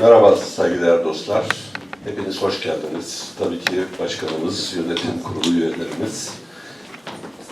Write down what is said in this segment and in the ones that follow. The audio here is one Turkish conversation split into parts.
Merhaba saygıdeğer dostlar. Hepiniz hoş geldiniz. Tabii ki başkanımız, yönetim kurulu üyelerimiz,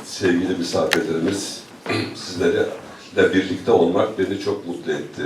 sevgili misafirlerimiz, sizlerle birlikte olmak beni çok mutlu etti.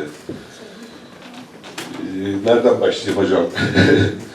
Ee, Nereden başlayayım hocam?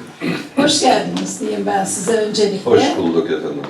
Hoş geldiniz diyeyim ben size öncelikle. hoş bulduk efendim.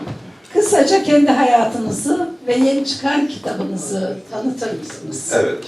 Kısaca kendi hayatınızı ve yeni çıkan kitabınızı tanıtır mısınız? Evet.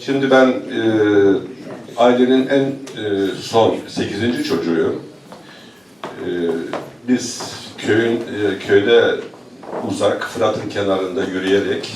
Şimdi ben e, ailenin en e, son 8. çocuğuyum. E, biz köyün e, köyde uzak Fırat'ın kenarında yürüyerek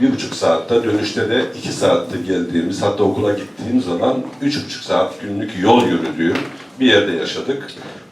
bir buçuk saatte dönüşte de iki saatte geldiğimiz hatta okula gittiğim zaman üç buçuk saat günlük yol yürüdüğüm bir yerde yaşadık.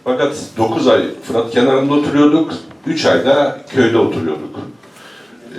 Fakat dokuz ay Fırat kenarında oturuyorduk, üç ayda köyde oturuyorduk.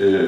Ee,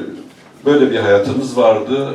böyle bir hayatımız vardı.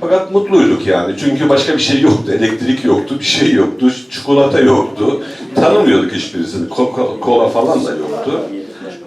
Fakat mutluyduk yani. Çünkü başka bir şey yoktu. Elektrik yoktu, bir şey yoktu. Çikolata yoktu. Tanımıyorduk hiçbirisini. Coca- Cola falan da yoktu.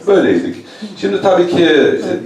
Böyleydik. Şimdi tabii ki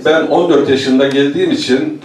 ben 14 yaşında geldiğim için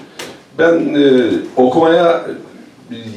ben e, okumaya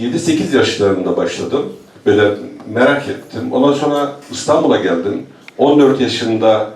7-8 yaşlarında başladım. Böyle merak ettim. Ondan sonra İstanbul'a geldim. 14 yaşında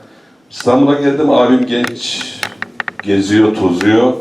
İstanbul'a geldim. Abim genç geziyor, tozuyor.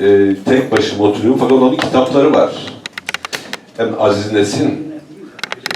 Ee, tek başıma oturuyorum fakat onun kitapları var. Hem Aziz Nesin,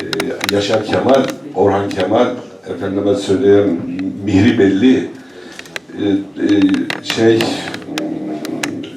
e, Yaşar Kemal, Orhan Kemal, efendime söyleyeyim Mihri Belli, e, e, şey,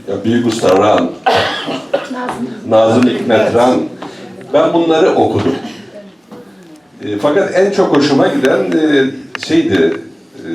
ya Büyük Usta Ran, Nazım Hikmet Ran. Ben bunları okudum. E, fakat en çok hoşuma giden e, şeydi, e,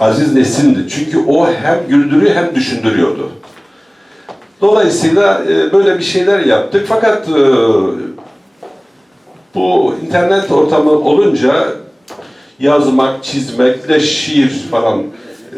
Aziz Nesin'di. Çünkü o hem güldürüyor hem düşündürüyordu. Dolayısıyla e, böyle bir şeyler yaptık. Fakat e, bu internet ortamı olunca yazmak, çizmek, bir şiir falan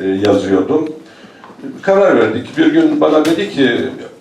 e, yazıyordum. Karar verdik. Bir gün bana dedi ki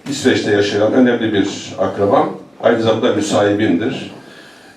İsveç'te yaşayan önemli bir akrabam, aynı zamanda müsahibimdir.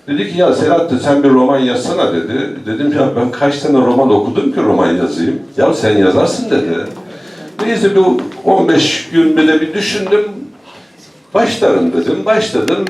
Dedi ki ya Selahattin sen bir roman yazsana dedi. Dedim ya ben kaç tane roman okudum ki roman yazayım. Ya sen yazarsın dedi. Neyse bu 15 gün bile bir düşündüm. Başlarım dedim. Başladım.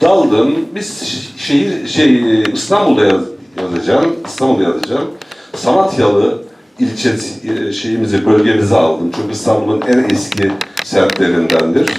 Daldım. Biz şehir şey İstanbul'da yaz, yazacağım. İstanbul'da yazacağım. Samatyalı ilçe e, şeyimizi bölgemizi aldım. Çünkü İstanbul'un en eski semtlerindendir.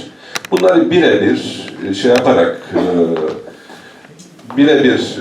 Bunları birebir e, şey yaparak e, birebir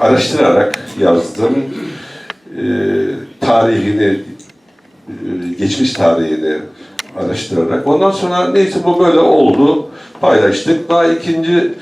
araştırarak yazdım. Tarihini, geçmiş tarihini araştırarak. Ondan sonra neyse bu böyle oldu. Paylaştık. Daha ikinci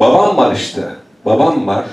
babam var işte. Babam var.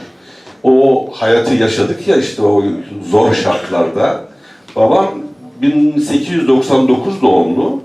O hayatı yaşadık ya işte o zor şartlarda. Babam 1899 doğumlu.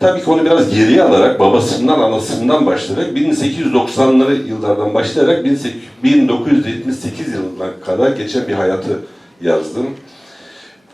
Tabii ki onu biraz geriye alarak babasından anasından başlayarak 1890'ları yıllardan başlayarak 1978 yılına kadar geçen bir hayatı yazdım.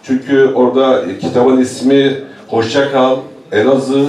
Çünkü orada kitabın ismi Hoşça Kal Elazığ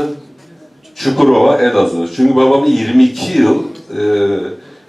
Çukurova Elazığ. Çünkü babamın 22 yıl e,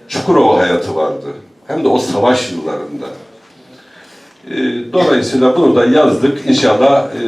Çukurova hayatı vardı. Hem de o savaş yıllarında. E, dolayısıyla bunu da yazdık. İnşallah e,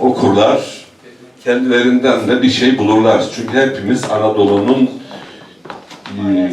okurlar kendilerinden de bir şey bulurlar. Çünkü hepimiz Anadolu'nun e,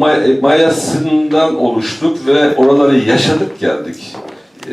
may- mayasından oluştuk ve oraları yaşadık geldik.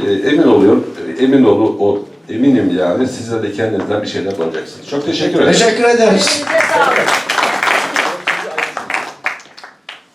E, emin oluyorum, emin olu, o, eminim yani size de kendinizden bir şeyler bulacaksınız. Çok teşekkür ederim. Teşekkür ederiz.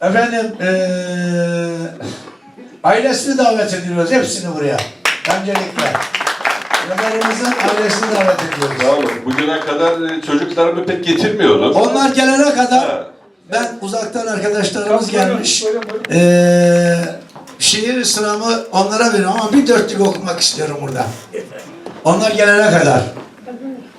Efendim, eee ailesini davet ediyoruz, hepsini buraya. Öncelikle. Ömerimizin ailesini davet ediyoruz. Sağ olun. Bugüne kadar e, çocuklarımı pek getirmiyordum. Onlar gelene kadar Ha. ben uzaktan arkadaşlarımız gelmiş. Eee şiir sıramı onlara veriyorum ama bir dörtlük okumak istiyorum burada. Onlar gelene kadar.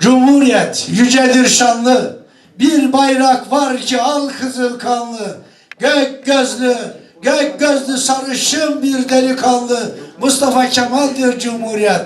Cumhuriyet yücedir şanlı. Bir bayrak var ki al kızıl kanlı. Gök gözlü, gök gözlü sarışın bir delikanlı. Mustafa Kemal'dir Cumhuriyet.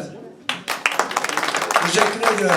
Teşekkür ediyorum.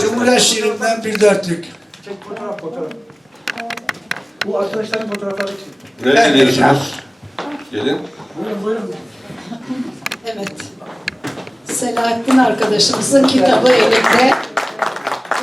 Cumhuriyet şiirinden bir dörtlük. Bu arkadaşların fotoğrafları için. Nereye geliyorsunuz? Gelin. Buyurun buyurun. Evet. Selahattin arkadaşımızın kitabı elimde.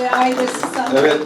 Ve ailesi sanırım. Evet.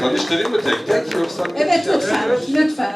Tanıştırayım mı tek tek yoksa? Evet lütfen. Lütfen.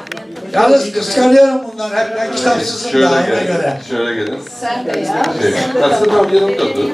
Yalnız kıskanıyorum bunları. Hep ben kitapsızım Şöyle daime gelin. göre. Şöyle gelin. Sen de ya. Şey, aslında tam yanımda dur.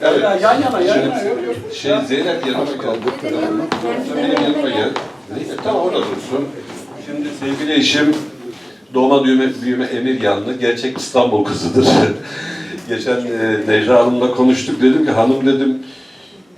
Evet. Ya, yan yana yan yana. Şey Zeynep yanıma. Sen benim yanıma gel. Tamam orada dursun. Şimdi sevgili eşim doğma büyüme, büyüme Emir Yanlı gerçek İstanbul kızıdır. Geçen e, Necla Hanım'la konuştuk. Dedim ki hanım dedim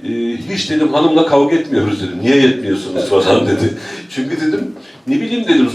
e, hiç dedim hanımla kavga etmiyoruz dedim. Niye etmiyorsunuz falan dedi. Çünkü dedim ne bileyim dedim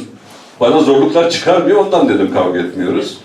bana zorluklar çıkarmıyor ondan dedim kavga etmiyoruz.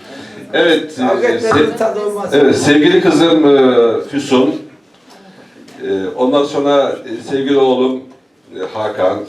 Evet. e, se-. Evet, sevgili kızım e, Füsun, e, ondan sonra e, sevgili oğlum e, Hakan,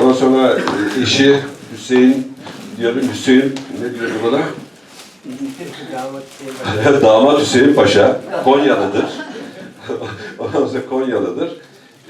ondan sonra e, eşi Hüseyin, diyorum Hüseyin, ne diyor buna? Damat Hüseyin Paşa, Konyalıdır. ondan sonra Konyalıdır.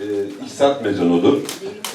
E, İhsat mezunudur.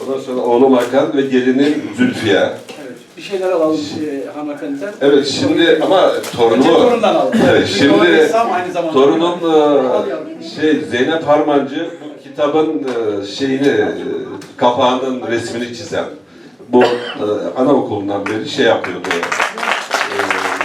Ondan sonra oğlum Hakan ve gelinim Zülfiye. Evet. Bir şeyler alalım e, hanımefendiden. Evet, şimdi ama Önce torunumu... torundan alalım. Evet, Çünkü o şimdi ressam aynı zamanda. Torunum e, şey Zeynep Harmancı bu kitabın e, şeyini e, kapağının resmini çizen. Bu e, anaokulundan beri şey yapıyordu. E,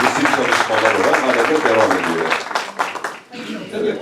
resim çalışmaları var. Arada devam ediyor. Evet.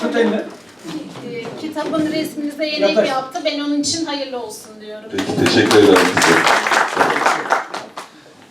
Tut elini. Ee, Kitabın resminize yeni Yaklaş. yaptı. Ben onun için hayırlı olsun diyorum. Peki teşekkür ederim size.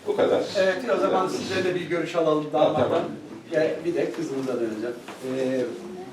Bu kadar. Evet o zaman sizle de bir görüş alalım damattan. Ya, bir de kızımıza döneceğim. Ee,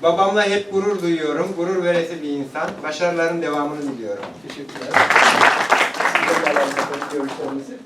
babamla hep gurur duyuyorum. Gurur veresi bir insan. Başarıların devamını diliyorum. Teşekkürler. Görüşlerinizi.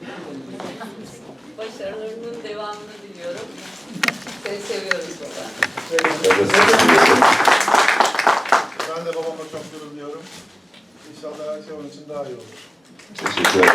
Başarılarının devamını diliyorum. Seni seviyoruz baba. Ben de babama çok gurur duyuyorum. İnşallah her şey onun için daha iyi olur. Teşekkür ederim.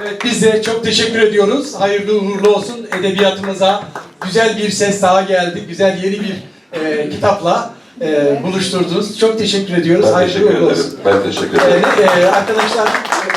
Evet biz de çok teşekkür ediyoruz. Hayırlı uğurlu olsun edebiyatımıza. Güzel bir ses daha geldi. Güzel yeni bir e, kitapla e, buluşturdunuz. Çok teşekkür ediyoruz. Ben Hayırlı teşekkür ederim. olsun. Ben teşekkür E, ederim. e, arkadaşlar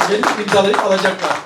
gelip imzalayıp alacaklar.